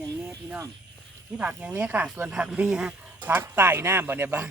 อย่างแน่พี่น้องนี่ผักอย่างแนี้ค่ะ ส่วนผักนี่ฮะผักไต่หน้าบ่เนี่ยบ้าง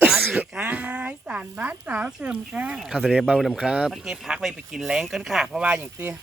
สวัสดีค่ะอีสานบ้านสาวเฉิมค่ะข้าวทะเลเบานำครับมันเก็บผักไปไปกินแรงกันค่ะ เพราะว่าอย่างเตี้ย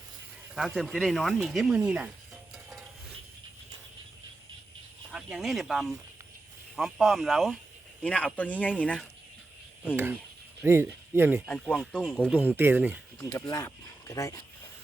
สาวเฉิมจะได้นอนหนีได้มือนี่น่ะผักอย่างนี้เนี่ยบำหอมป้อมแล้วนี่นะเอาต้นใหญ่ๆนี่นะนี่นี่นี่ยังนี่อันกวางตุ้งกงตุ้งของเต้ตัวนี้กินกับลาบก็ได้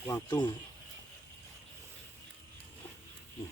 กวางตุ้งอืม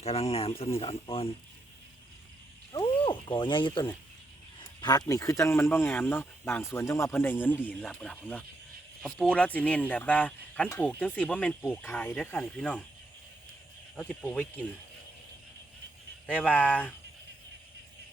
กำลังงามสมีอ่อนๆโอ้ก่อใหญ่อยี่ต้นนี่พักนี่คือจังมันบ่งามเนาะบางส่วนจังว่าเพิ่นได้เงินดีหลับหลับผมว่าพอปลูกแล้วสิเน้นแบบว่าคันปลูกจังสี่บ่แม่นปลูกขายเด้อค่ะนี่พี่น้องเราสิปลูกไว้กิน แต่ว่า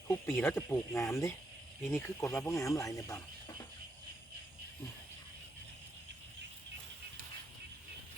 ทุกปีเราจะปลูกงามเด้ปีนี้คือกดว่าบ่งามหลายในบาง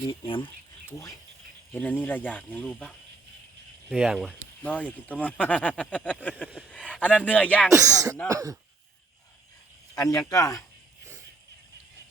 นี่งั้นโอ้ยเห็นอันนี้เราอยากยังรู้ปะ เรียงวะบ่อยากกินตัวมาอันนั้นเนื้อย่างเนาะอันยังก็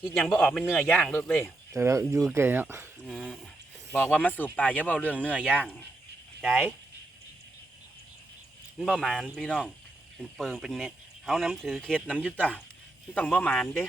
คิดยังบ่ออกเป็นเนื้อย่างรถเลยแต่แล้วอยู่ไกลเนาะอืมบอกว่ามาสู่ป่าอย่าเบาเรื่องเนื้อย่างใจมันบ่หมานพี่น้อง เป็นเปิงเป็นเนี่ยเขาน้ำถือเคสน้ำยุตตามันต้องบ่หมานเด้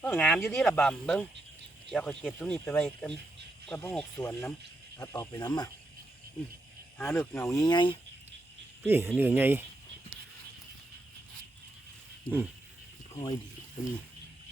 ก็งามอยู่ดีละบำเบิ้งเดี๋ยวคอยเก็บตรงนี้ไปไว้กันก็พ่อหกส่วนน้ำตัดออกไปน้ำอะอืม หาเลือกเงาง่ายพี่อันนี้ก็ไงๆค่อยดีเป็น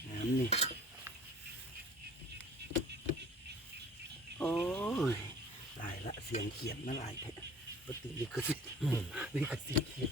น้ำนี่โอ้ยตายละเสียงเขียดมาหลายแท้ปฏิลิขสิทธิ์ลิขสิทธิ์เขียด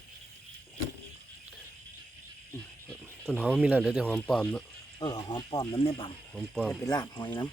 ต้นหอมมีแล้วเหลือแต่หอมปลอมเนาะเออหอมป้อมน้ำเนี่ยบำหอมปลอมไปลาบหอยน้ำ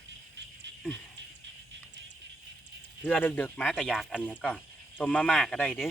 เพื่อเด็กๆหมากระยากอันเนี้ยก็ ต้มมาม่าก็ได้เด้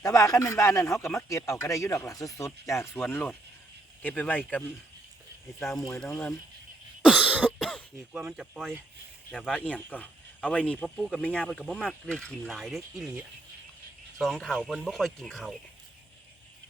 แต่ว่าขั้นเป็นบ้านนั้นเขาก็มาเก็บเอาก็ได้อยุดอกหลักสดๆจากสวนโลดเก็บไปไว้กับไอ้สาวมวยแล้วนั้นดีกว่ามันจะปล่อยแต่ว่าอีหยังก็ เอาไว้นี่พ่อปู่กับแม่ย่าเพิ่นก็บ่มักเลยกินหลายเด้อีหลีสองเถ่าเพิ่นบ่ค่อยกินข้าว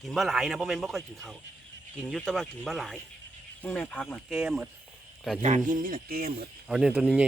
กินบ่หลายนะบ่แม่นบ่ค่อยกินข้าวกินอยุแต่ว่ากินบ่หลายมึงแม่พักน่ะแก่หมดการหิจากนหินนี่น่ะแก่หมดเอาเนี่ยต้นนี้ไง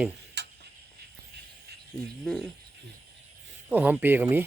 โอ้หอมเปียก็มี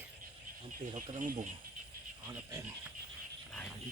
ทำเปเราก็ต้องบ่งเอาละแป้งตายไปดิ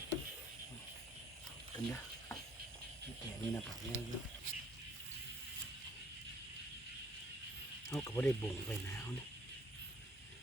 กันนะแก่นี่นะแบบนี้นะเขาก็บ่ได้บ่งไปนะเขาเนี่ย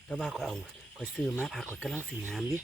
แต่ว่าก็เอาคอยซื้อมาผักคอยกำลังสีงามดิ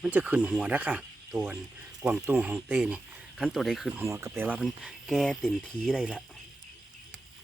มันจะขึ้นหัวนะค่ะ ตัวนกวางตุ้งของเต้นี่ขั้นตัวใดขึ้นหัวก็แปลว่ามันแก่เต็มทีได้ละ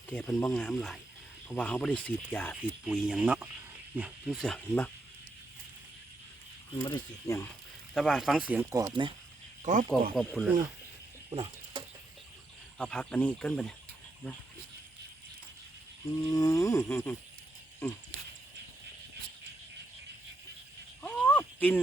แก่เพิ่นบ้องงามหล ราะว่าเขาไม่ได้สีดยาสีดปุ๋ยอย่างเนาะเนี่ยดูเสียงเห็นปะมันไม่ได้สีดอย่างแต่ว่าฟังเสียงกรอบเนี่ยกรอบกรอบกรอบคุณคุณละคุณเอาเอาพักอันนี้กันไปเนี่ยนะอืมอืมโอ้กิน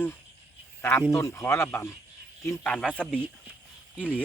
ตามต้นหอระบำกินป่านวาซาบิอีหลี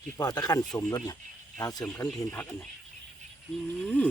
ที่พอตะขั้นสมรสเนี่ย ดาวเสริมขั้นเทนพักอันนี้อืม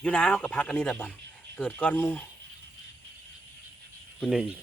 อยู่นะเอากับพักอันนี้ระบำเกิดก้อนหมูคุณเนี่ยอีก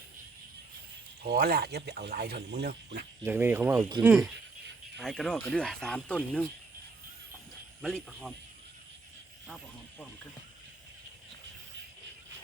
พอละอย่าไปเอาลายเถอะมึงเนาะนะอย่างนี้เขามาเอากินอืมดิลายกระดอกกระเดื่อสามต้นหนึงมะลิประหอมเอาประหอมป้อมกัน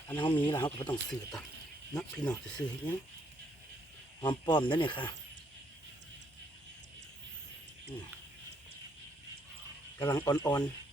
อันนั้นเขามีแล้วเขาก็บ่ต้องซื้อต่อเนาะพี่น้องจะซื้อให้ยังหอมป้อมนั่นเนี่ยค่ะอืม กำลังอ่อนๆ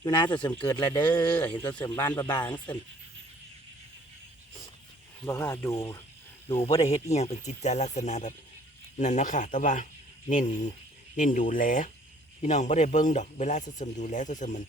อยู่นะตัวเสริมเกิดแล้วเด้อเห็นตัวเสริมบ้านบางๆเสริมบอกว่าดูดูบ่ได้เฮ็ดอียงเป็นจิตใจลักษณะแบบนั่นนะค่ะแต่ว่าเน้นเน้นดูแลพี่น้องบ่ได้เบิ่งดอกเวลาเสริมดูแลเสริมมัน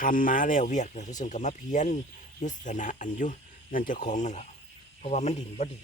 คำมาแล้วเวียกเนี่ยเสริมก็มาเพี้ยนยุสนาอันยุนั่นจ้าของนั่นล่ะเพราะว่ามันดินบ่ดี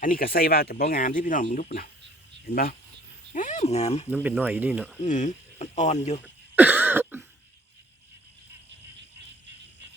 อันนี้ก็ใส่ว่าแต่บ่งามที่พี่น้องมึงดูปนะเห็นบ่าม งามน้ำเป็นน้อยนี่เนาะอืมมันอ่อนอยู่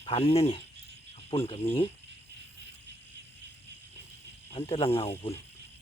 พันนี่เนี่ยปุ่นกับนี้พันเทละเงาพุ่น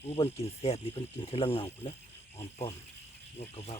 อู้เพิ่นกินแซ่บนี่เพิ่นกินเทละเงาพุ่นนะหอมป้อมนกกระเบ้า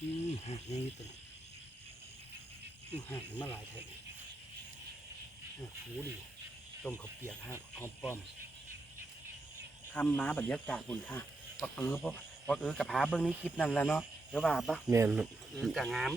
อืมหักยังอยู่ตัวนี้อืมหักมาหลายแท้หักฟูดีต้มข้าวเปียกหักหอมป้อมทำมาบรรยากาศพุ่นค่ะปักเออเพราะ ปักเออกับหาเบื้องนี้คลิปนั่นแหละเนาะเอก็ว่าปะแม่นครับมันก็งาม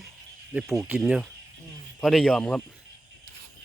ได้ปลูกกินเนาะอืมพอได้ยอมครับ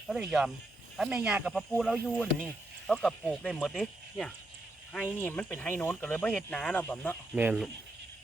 ก็เลยยอมถ้าแม่ยากับพ่อปู่เราอยู่นี่เขาก็ปลูกได้หมดเดิเนี่ยให้นี่มันเป็นให้โน้นก็เลยบ่เฮ็ดหนาเนาะบ่เนาะแม่นครับ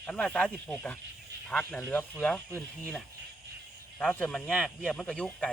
อันว่าสาสิปลูกอะพักน่ะเหลือเฟือพื้นที่น่ะสาวเจอมันยากเบี้ยมันก็อยุกไก่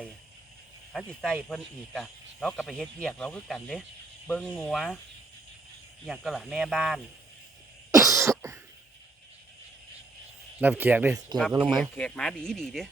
อันสิใส่เพิ่นอีกอะเราก็ไปเฮ็ดเบียกเราคือกันเด้เบิ่งงัวอหย่างก็ล่ะแม่บ้าน รับแขกเด้แขกก็ลงไหมแขกมาดีดีๆเด้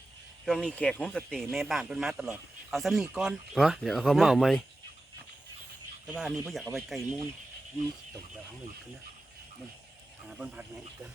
ช่วงนี้แขกของสเตย์แม่บ้านเพิ่นมาตลอด เอาซ้ำนี่ก่อนฮะเดี๋ยวเอาเขามาเอาไหมแต่ว่าอันนี้พ่อยากเอาไว้ไก่มูนอืมตรงเดี๋ยวหางมันขึ้นนะเบิ่งหาเบิ่งผักหยังอีกเด้อ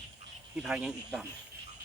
พี่ผักหยังอีกด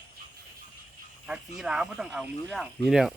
ำผักสีลาวไม่ต้องเอามีแล้วนี่แล้ว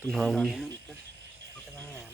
ต้นหอมดอกมีนี้อีกเด้อมันกำลังงาม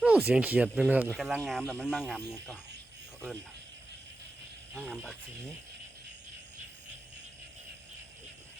โอ้เสียงเขียดเป็นครับกำลังงามแต่มันมางามเนี่ยก็เขาเอิ้ นมางามผักสี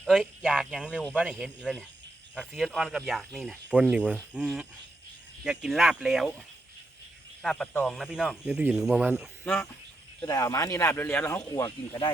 เอ้ยอยากอย่างเร็วบ้านยเห็นอีกแล้วเนี่ยผักสีอ่อนๆกับอยากนี่เนี่ยปนดีกว่าอืมอยากกินลาบแล้วลาบปลาตองนะพี่น้องเดี๋ยวตู้เยินก็ประมาณเนาะจะได้เอามานี่ลาบแล้วๆแล้วเขาขัวกินก็ได้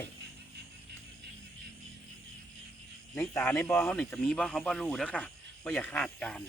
ในตาในบ่อเขานี่จะมีบ่เขาบ่รู้แล้วค่ะว่าอย่าคาดการณ์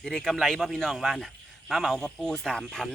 จะได้กำไรบ่พี่น้องว่าน่ะมาเหมาพระปูสามพัน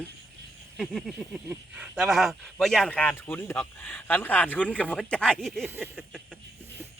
แต่ว่าว่าย่านขาดทุนดอกขันขาดทุนกับหัวใจ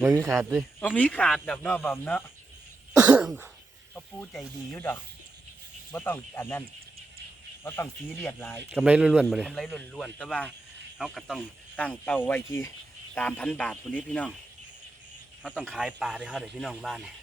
มันมีขาดดิว่ามีขาดดอกเนาะบอมเนาะพระปูใจดีอยู่ดอกว่าต้องอันนั้นว่าต้องซีเรียสหลายกำไรล้วนๆมาเลยกำไรล้วนๆแต่ว่าเขาก็ต้องตั้งเป้าไว้ที่สามพันบาทคนนี้พี่น้องเขาต้องขายปลาได้เท่าไหร่พี่น้องบ้านเนี่ย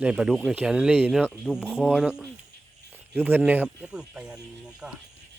ได้ปลาดุกแขนเล่เนาะดุกคอเนาะ คือเพิ่นเนี่ยครับเดี๋ยวเพิ่งไปอันนี้ก็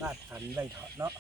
ลาดสันไว้เถาะเนาะ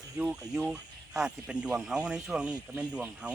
สิอยู่กับอยู่ข้าสิเป็นดวงเขาในช่วงนี้ก็เป็นดวงเขา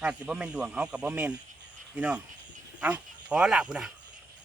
ข้าสิบ่แม่นดวงเขากับบ่แม่นพี่น้องเอาพอละพุ่นน่ะ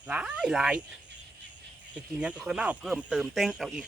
หลายหลายจะกินยังก็ค่อยมาเอาเพิ่มเติมแต่งเอาอีก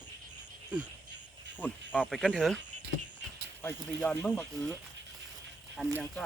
พุ่นออกไปกันเถอะไปจะไปย้อนเบิ่งบักอืออันยังก็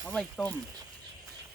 เอาไว้ต้ม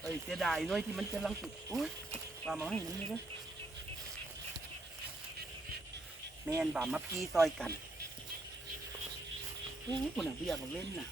เอ้ยเสียดายด้วยที่มันจะลังสุดอุ้ยปลาหมอให้มันนี่ด้อ แม่นบ่ามาพี่ซอยกันโอ้คนน่ะเบี้ยบอกเล่นน่ะ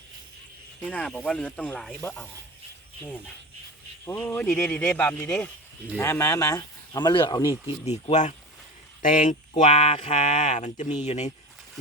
นี่น่าบอกว่าเหลือต้องหลายบ่เอาแม่น่ะโอ้ยดีเด้ดีเด้บามดีเด้มามามาเอามาเลือกเอานี่กิดีกว่า แตงกวาค่ะมันจะมีอยู่ใน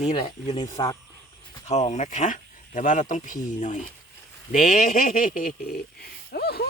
นี่แหละ อยู่ในฟักทองนะคะ แต่ว่าเราต้องพีหน่อย เด้โอ้โห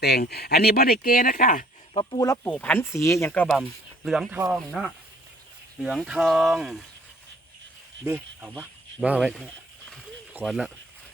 แตงอันนี้บ่ได้เกนะคะเพราะปูแล้วปลูกพันธุ์สีอย่างก็บำเหลืองทองเนาะ เหลืองทองเด้เอาปะบ้าไว้กอดละ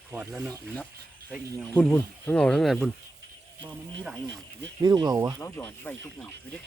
ขอดแล้วเนาะเนาะใส่อีเงาพุ่นพุ่นทั้งเงาทั้งงานพุ่นบ่มันมีหลายเงาเด้นี่ทุกเงาวะเราหยอดใบทุกเงาอยู่เด้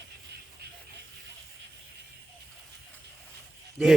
เด้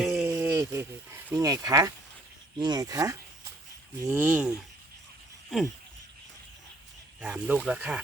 นี่ไงคะนี่ไงคะนี่อืมสามลูกแล้วค่ะ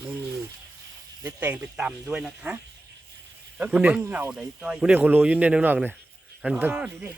ไม่มีได้แต่งไปตำด้วยนะคะ แล้วก็เบิ่งเงาใดจ้อยพุ่นเนี่ยโคโลอยืนเด่นข้างนอกเนี่ยหันตั้งอ๋อนี่เด้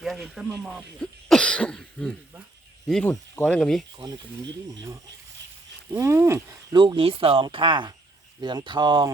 เดี๋ยวเห็นต้นมะมอพี่บ้านี่พุ่นกอดนั่นก็มีก้อนนนกับนี้ด้วยเนาะอืมลูกนี้สองค่ะ เหลืองทอง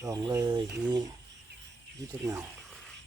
สองเลยนี่นี่จะเหงา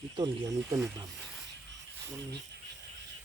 นี่ต้นเดียวนี่ต้นแบบต้นนี้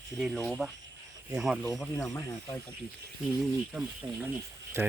สิได้โลปะไอหอดโลปะพี่น้องมาหาต้อยกันอีกนี่นี่นี่ต้นแตงแล้วเนี่ย ใช่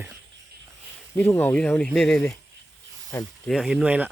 มีทุกเงาอยู่แถวนี้เด้เด้เด้หันเดี๋ยวเห็นหน่วยละ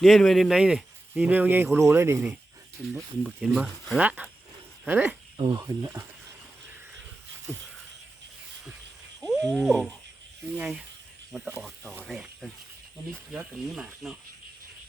เนี่ยหน่วยในไหนนี่นี่หน่วยว่าไงโคโลเลยนี่นี่เป็นบเป็นบเห็นปะหันละหันเลยโอ้เห็นละโอ้อืมนี่ไงมันจะออกต่อแรกเลยมันมีเยอะกว่านี้มากเนาะ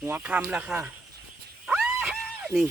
หัวคำละค่ะอ้านี่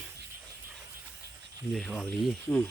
นี่ออกดีอืม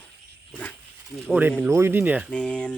นะนี่โอ้เด่นเป็นโลอยู่นี่เนี่ยแมน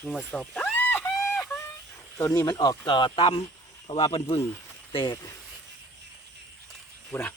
มึงมาสอบอ้า ต้นนี้มันออกต่อตำเพราะว่าเป็นพึ่งแตกพูดอะ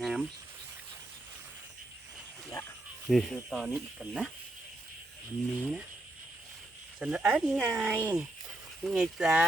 งามเดี๋ยวนี่ดูตอนนี้อีกกันนะวันนี้นะฉันเอ้ยนี่ไงนี่ไงจ๊ะ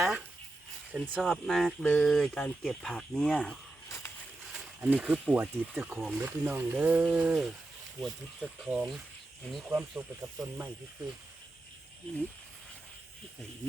ฉันชอบมากเลยการเก็บผักเนี่ย อันนี้คือปวดจิตเจ้าของเด้อพี่น้องเด้อปวดจิตเจ้าของ อันนี้ความสุขไปกับต้นไม้ที่คือนี่ใส่เงี้ย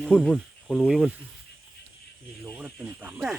พุ่นพุ่นโคโลอยู่พุ่นสี่โลแล้วเป็นปั๊มน่ะ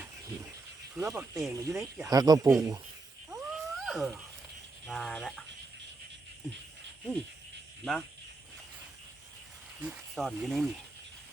เพื่อปักเตงมาอยู่ในจ่าหักก็ปลูกเออมาละอืมนะนี่ซ่อนอยู่ในนี่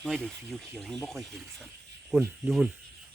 หน่วยเด็กสีเขียวๆยังไม่ค่อยเห็นสันพุ่นอยู่พุ่น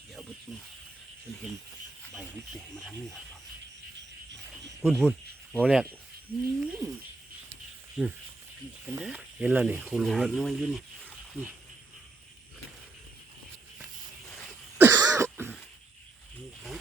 เดี๋ยวบุตรนี่ฉันเห็นใบมันแตกมาทั้งนี้ครับพุ่นพุ่นโอ้แรกอืมอืมพี่กันเด้อเห็นแล้วนี่คุณลุงหแล้วลายหน่วยอยู่นี่ นี่นี่ครับ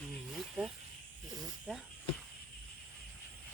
นี่นะจ๊ะนี่นะจ๊ะ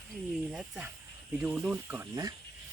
ไม่มีแล้วจ้ะไปดูนู่นก่อนนะ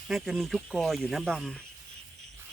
น่าจะมีทุกกออยู่นะบอม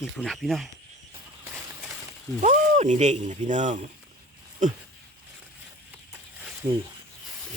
นี่คุณนะพี่น้องโอ้นี่เด้อีกนะพี่น้องนี่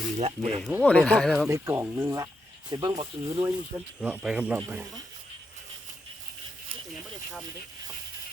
นี่ละเด็โอ้ได้หลายแล้วครับได้กล่องนึงละไปเบิ้งบอกอือด้วยนี่กันเลาะไปครับเลาะไป แต่ยังไม่ได้ทำเลย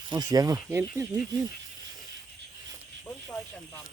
เอาเสียงเอาเห็นนิดนิดนิดเบิ้งซอยกันบอม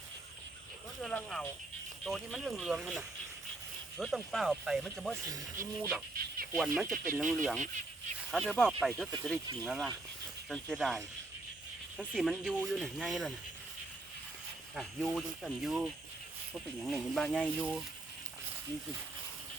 ก็จะละเงาตัวที่มันเหลืองๆนั่นน่ะเออต้องเป้าไปมันจะบ่สีที่มูดอกควรมันจะเป็นเหลืองๆถ้าเธอเป้าไปเธอก็จะได้กินแล้วล่ะจนเสียดายทั้งสี่มันอยูอยู่ไหนไงล่ะน่ะอะอยูจังสันอยูก็เป็นอย่างไรเห็นบ้างไงอยูนี่สิ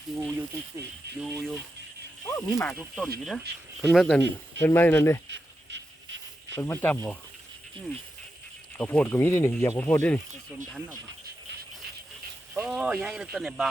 อยูอยูจังสิอยูอยูโอ้มีหมาทุกต้นอยู่เด้อ เพิ่นมาแต่นเพิ่นมานั่นเด้เพิ่นมาจับบ่อืมข้าวโพดก็มีเดินี่เหยียบข้าวโพดเดินี่ผสมพันธุ์เอาไปโอ้ยยายเลยตัวเนี่ยบ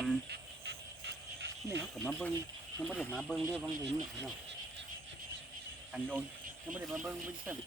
ำนี่เขาก็มาเบิ้งยังไม่ได้มาเบิ้งเรื่องบางวินเนี่ยเนาะอันโดนยังไม่ได้มาเบิ้งวินเส้น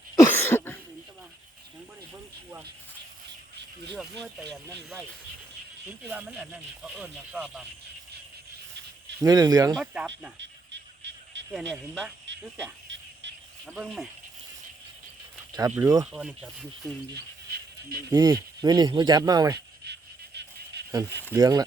บางวินแต่ว่ายังไม่ได้เบิ้งทัวที่เลือกน้วยแต่อันนั่นไว้ถึงที่ว่ามันอันนั้นเขาเอิ้นเนี่ยก็บำเนื้อเหลืองก็จับน่ะ เนี่ยเนี่ยเห็นปะรู้จักมาเบิ้งไหมๆจับอยู่ตัวนี้จับอยู่ตึงอยู่นี่นี่นี่มาจับมาเอาไว้นั่นเหลืองละ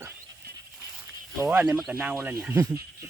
เพราะว่าเนี่ยมันก็เน่าแล้วเนี่ย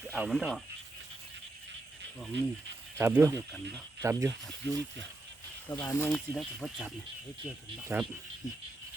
ไปเอามันเถอะบอกนี่จับอยู่เดียวกันปะจับอยู่จับยุ่งเสียกระบาลนวลสิแล้วแต่ว่าจับเนี่ยไม่เกี่ยวกันปะจับ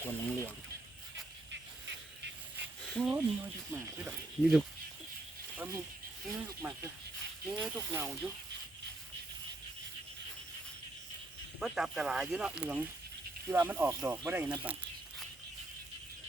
ควรเหลืองๆโอ้มีน้อยลูกหมากด้วยดอกนี่ดูเออมีมีน้อยลูกหมากด้วยมี น้อยลูกเงาอยู่ว่าจับกระหลายอยู่เนาะเหลืองเวลามันออกดอกไม่ได้นะบัง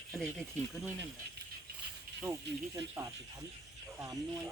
อันนี้ได้ถิ่มก็ด้วยนั่นแหละโชคดีที่ฉันปาดไปทันสามหน่วย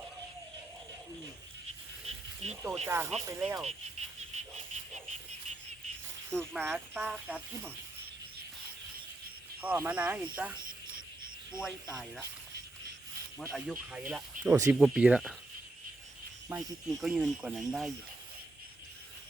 นี่โตจาเขาไปแล้วถูกหมาป้ากัดที่บ่พ่อมานะเห็นจ้ะป่วยตายละหมดอายุไขละโอ้สิบกว่าปีละ ไม่ที่จริงก็ยืนกว่านั้นได้อยู่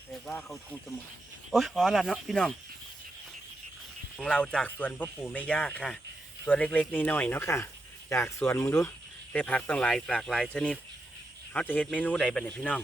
แต่ว่าเขาคงจะหมดโอ๊ยพอละเนาะพี่น้อง ของเราจากสวนพ่อปู่แม่ย่าค่ะ สวนเล็กๆน้อยๆเนาะค่ะ จากสวนมึงดูได้ผักตั้งหลายหลากหลายชนิดเขาจะเฮ็ดเมนูใดบัดเนี่ยพี่น้อง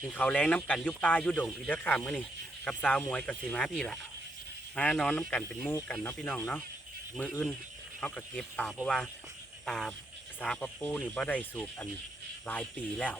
กินข้าวแรงน้ำกันอยุป้าอยุดงพี่เด้อค่ะมื้อนี้กับสาวหมวยกับสีม้าพี่ละมานอนน้ำกันเป็นหมู่กันเนาะพี่น้องเนาะมืออื่นเขาก็เก็บป่าเพราะว่าป่า สาพ่อปู่นี่บ่ได้สูบอันหลายปีแล้ว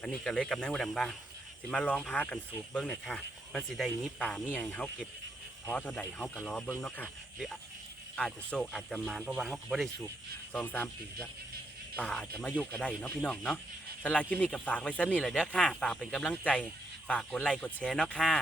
อันนี้ก็เลยกับนายหัวดำบ้างสิมาลองพากันสูบเบิ้งเนี่ยค่ะมันสิได้มีป่ามีอย่างเขาเก็บพอเท่าใดเขาก็รอเบิ้งเนาะค่ะหรืออาจจะโศกอาจจะมานเพราะว่าเขาก็บ่ได้สูบสองสามปีแล้วป่าอาจจะมาอยู่ก็ได้เนาะพี่น้องเนาะสำหรับคลิปนี้ก็ฝากไว้สักนี่แหละเด้อค่ะฝากเป็นกำลังใจฝากกดไลค์กดแชร์เนาะค่ะ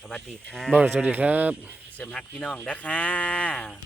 สวัสดีค่ะบ่สวัสดีครับ เสริมฮักพี่น้องเด้อค่ะ